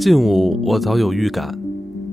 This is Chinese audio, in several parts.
近午，我早有预感，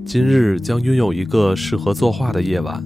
今日将拥有一个适合作画的夜晚。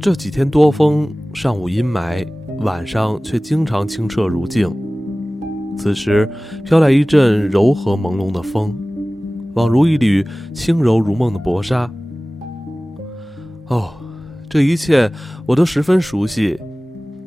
这几天多风，上午阴霾，晚上却经常清澈如镜。此时飘来一阵柔和朦胧的风，宛如一缕轻柔如梦的薄纱。哦，这一切我都十分熟悉。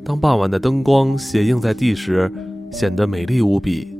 当傍晚的灯光斜映在地时，显得美丽无比。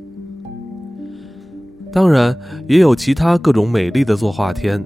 当然，也有其他各种美丽的作画天。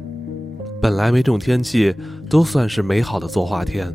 本来每种天气都算是美好的作画天，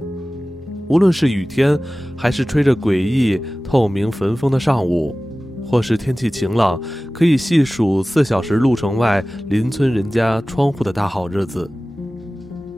无论是雨天，还是吹着诡异透明焚风的上午，或是天气晴朗，可以细数四小时路程外邻村人家窗户的大好日子。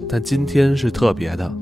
但今天是特别的，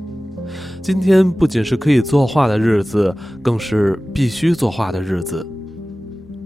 今天不仅是可以作画的日子，更是必须作画的日子。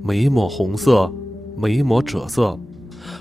每一抹红色。每一抹赭色，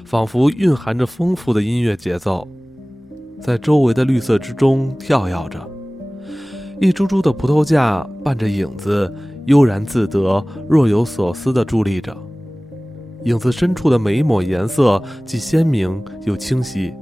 仿佛蕴含着丰富的音乐节奏，在周围的绿色之中跳跃着。一株株的葡萄架伴着影子，悠然自得，若有所思地伫立着。影子深处的每一抹颜色，既鲜明又清晰。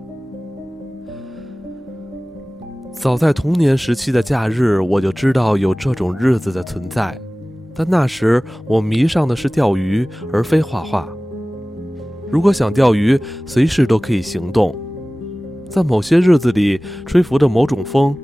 早在童年时期的假日，我就知道有这种日子的存在，但那时我迷上的是钓鱼，而非画画。如果想钓鱼，随时都可以行动。在某些日子里，吹拂着某种风，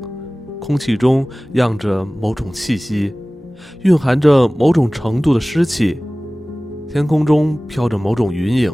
空气中漾着某种气息，蕴含着某种程度的湿气，天空中飘着某种云影。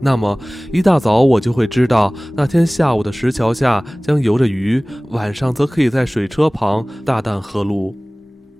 那么，一大早我就会知道，那天下午的石桥下将游着鱼，晚上则可以在水车旁大啖喝露。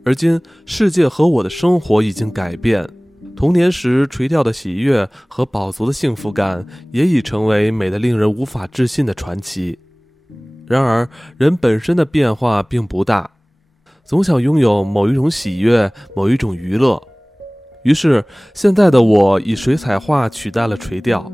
而今，世界和我的生活已经改变。童年时垂钓的喜悦和饱足的幸福感，也已成为美得令人无法置信的传奇。然而，人本身的变化并不大，总想拥有某一种喜悦，某一种娱乐。于是，现在的我以水彩画取代了垂钓。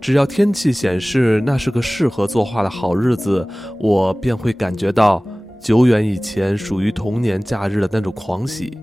只要天气显示那是个适合作画的好日子，我便会感觉到久远以前属于童年假日的那种狂喜。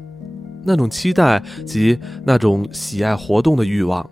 那种期待及那种喜爱活动的欲望，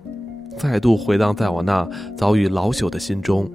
再度回荡在我那早已老朽的心中。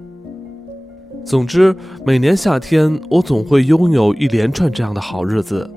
总之，每年夏天，我总会拥有一连串这样的好日子。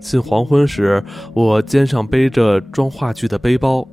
近黄昏时，我肩上背着装话剧的背包，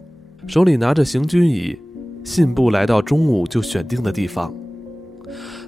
手里拿着行军椅，信步来到中午就选定的地方。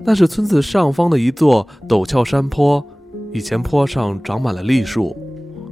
那是村子上方的一座陡峭山坡，以前坡上长满了栗树。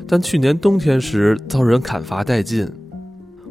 但去年冬天时遭人砍伐殆尽。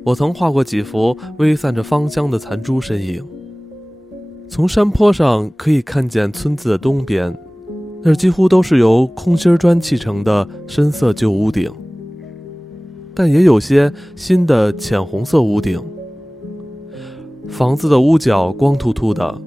我曾画过几幅微散着芳香的残株身影。从山坡上可以看见村子的东边，那几乎都是由空心砖砌成的深色旧屋顶，但也有些新的浅红色屋顶。房子的屋角光秃秃的，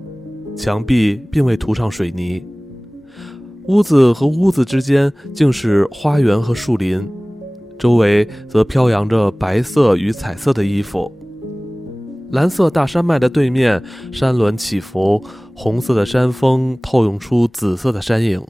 墙壁并未涂上水泥。屋子和屋子之间竟是花园和树林，周围则飘扬着白色与彩色的衣服。蓝色大山脉的对面，山峦起伏，红色的山峰透涌出紫色的山影。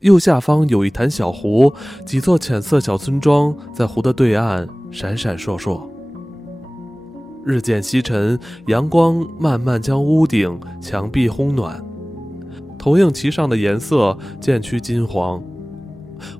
右下方有一潭小湖，几座浅色小村庄在湖的对岸闪闪烁烁。日渐西沉，阳光慢慢将屋顶、墙壁烘暖。投影其上的颜色渐趋金黄。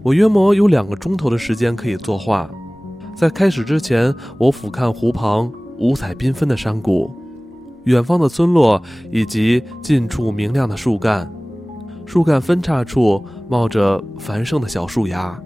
我约莫有两个钟头的时间可以作画。在开始之前，我俯瞰湖旁五彩缤纷的山谷、远方的村落以及近处明亮的树干。树干分叉处冒着繁盛的小树芽，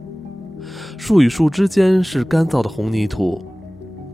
树与树之间是干燥的红泥土，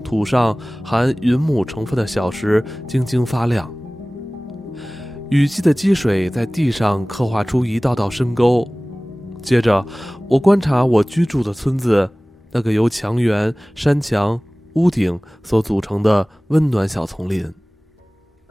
土上含云母成分的小石晶晶发亮。雨季的积水在地上刻画出一道道深沟。接着，我观察我居住的村子，那个由墙垣、山墙、屋顶所组成的温暖小丛林。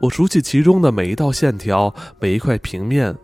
我熟悉其中的每一道线条，每一块平面。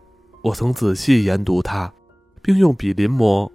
我曾仔细研读它，并用笔临摹。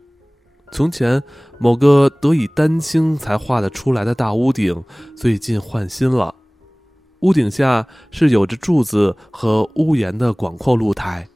从前，某个得以丹青才画得出来的大屋顶，最近换新了。屋顶下是有着柱子和屋檐的广阔露台。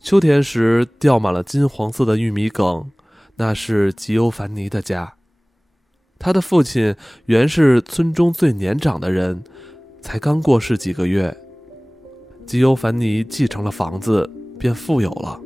秋天时掉满了金黄色的玉米梗，那是吉欧凡尼的家。他的父亲原是村中最年长的人，才刚过世几个月。吉欧凡尼继承了房子，便富有了，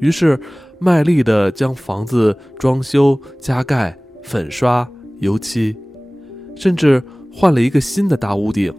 于是卖力地将房子装修、加盖、粉刷、油漆，甚至换了一个新的大屋顶。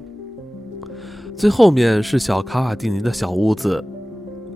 最后面是小卡瓦蒂尼的小屋子，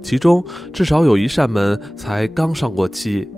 其中至少有一扇门才刚上过漆。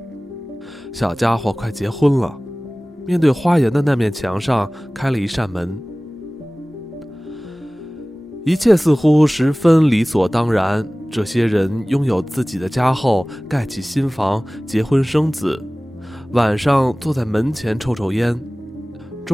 小家伙快结婚了，面对花园的那面墙上开了一扇门。一切似乎十分理所当然。这些人拥有自己的家后，盖起新房，结婚生子，晚上坐在门前抽抽烟，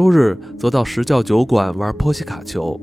周日则到石教酒馆玩波西卡球。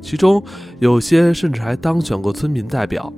其中有些甚至还当选过村民代表。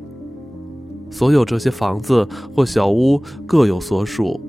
所有这些房子或小屋各有所属，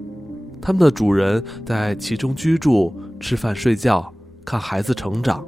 他们的主人在其中居住、吃饭、睡觉、看孩子成长，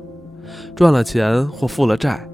赚了钱或负了债。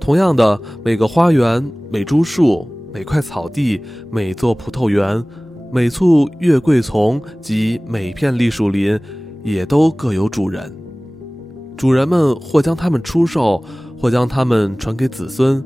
同样的，每个花园、每株树、每块草地、每座葡萄园、每簇月桂丛及每片栗树林，也都各有主人。主人们或将它们出售，或将它们传给子孙，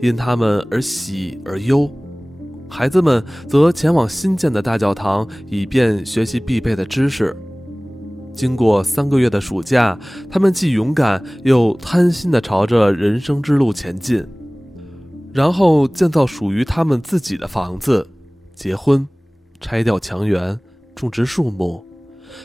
因它们而喜而忧。孩子们则前往新建的大教堂，以便学习必备的知识。经过三个月的暑假，他们既勇敢又贪心地朝着人生之路前进，然后建造属于他们自己的房子，结婚，拆掉墙垣，种植树木。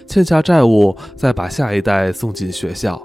欠下债务，再把下一代送进学校。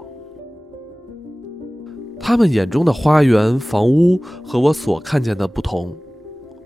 他们眼中的花园、房屋和我所看见的不同，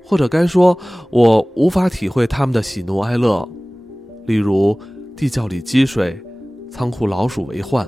或者该说，我无法体会他们的喜怒哀乐。例如，地窖里积水，仓库老鼠为患，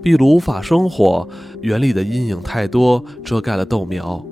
壁炉无法生火，园里的阴影太多，遮盖了豆苗。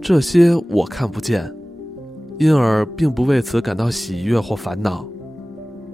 这些我看不见，因而并不为此感到喜悦或烦恼。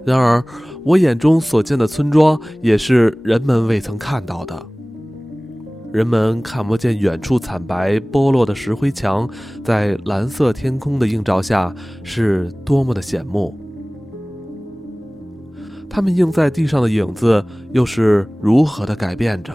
然而，我眼中所见的村庄也是人们未曾看到的。人们看不见远处惨白剥落的石灰墙，在蓝色天空的映照下是多么的显目。它们映在地上的影子又是如何的改变着。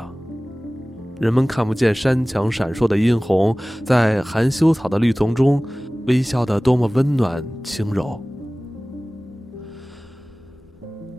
人们看不见山墙闪烁的殷红，在含羞草的绿丛中微笑得多么温暖轻柔。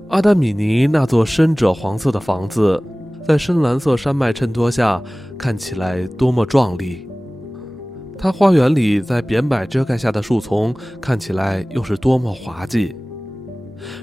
阿达米尼那座深赭黄色的房子，在深蓝色山脉衬托下，看起来多么壮丽。它花园里在扁柏遮盖下的树丛，看起来又是多么滑稽。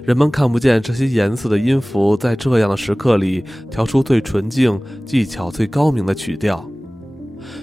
人们看不见这些颜色的音符，在这样的时刻里调出最纯净、技巧最高明的曲调。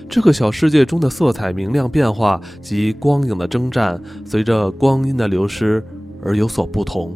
这个小世界中的色彩明亮变化及光影的征战，随着光阴的流失而有所不同。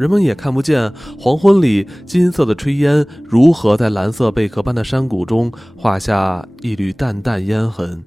人们也看不见黄昏里金色的炊烟如何在蓝色贝壳般的山谷中画下一缕淡淡烟痕，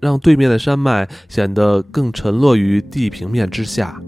让对面的山脉显得更沉落于地平面之下。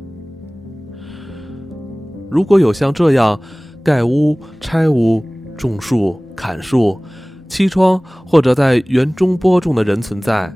如果有像这样盖屋、拆屋、种树、砍树、砌窗，或者在园中播种的人存在，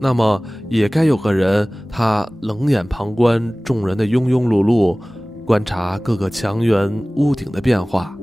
那么也该有个人，他冷眼旁观众人的庸庸碌碌。观察各个墙垣、屋顶的变化，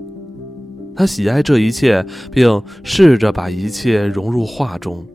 他喜爱这一切，并试着把一切融入画中。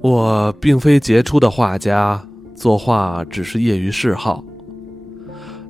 我并非杰出的画家，作画只是业余嗜好。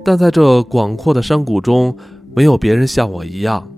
但在这广阔的山谷中，没有别人像我一样，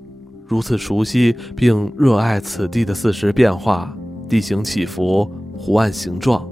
如此熟悉并热爱此地的四时变化、地形起伏、湖岸形状。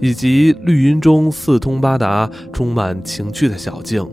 以及绿荫中四通八达、充满情趣的小径，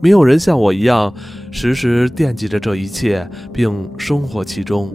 没有人像我一样时时惦记着这一切，并生活其中。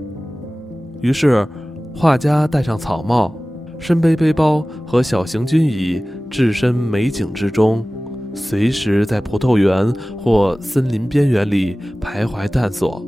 于是，画家戴上草帽，身背背包和小型军椅，置身美景之中，随时在葡萄园或森林边缘里徘徊探索。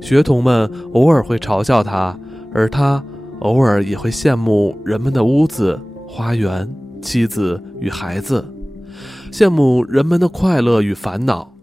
学童们偶尔会嘲笑他，而他。偶尔也会羡慕人们的屋子、花园、妻子与孩子，羡慕人们的快乐与烦恼。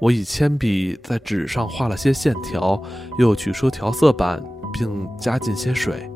我以铅笔在纸上画了些线条，又取出调色板，并加进些水，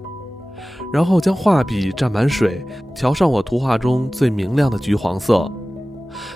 然后将画笔蘸满水，调上我图画中最明亮的橘黄色，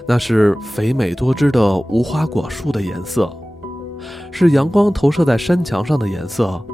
那是肥美多汁的无花果树的颜色，是阳光投射在山墙上的颜色。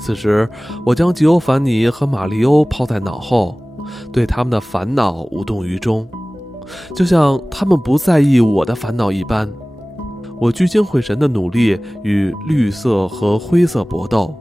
此时，我将吉欧凡尼和玛丽欧抛在脑后，对他们的烦恼无动于衷，就像他们不在意我的烦恼一般。我聚精会神地努力与绿色和灰色搏斗。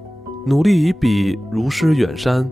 努力以笔如诗远山，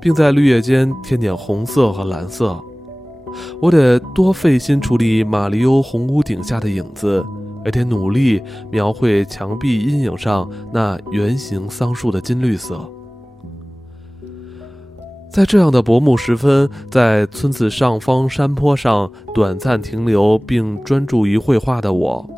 并在绿叶间添点红色和蓝色。我得多费心处理马里欧红屋顶下的影子，而得努力描绘墙壁阴影上那圆形桑树的金绿色。在这样的薄暮时分，在村子上方山坡上短暂停留并专注于绘画的我，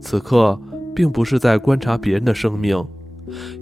此刻并不是在观察别人的生命。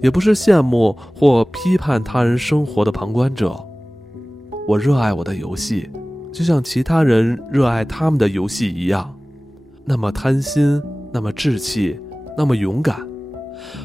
也不是羡慕或批判他人生活的旁观者。我热爱我的游戏，就像其他人热爱他们的游戏一样，那么贪心，那么志气，那么勇敢。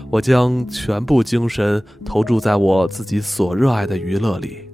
我将全部精神投注在我自己所热爱的娱乐里。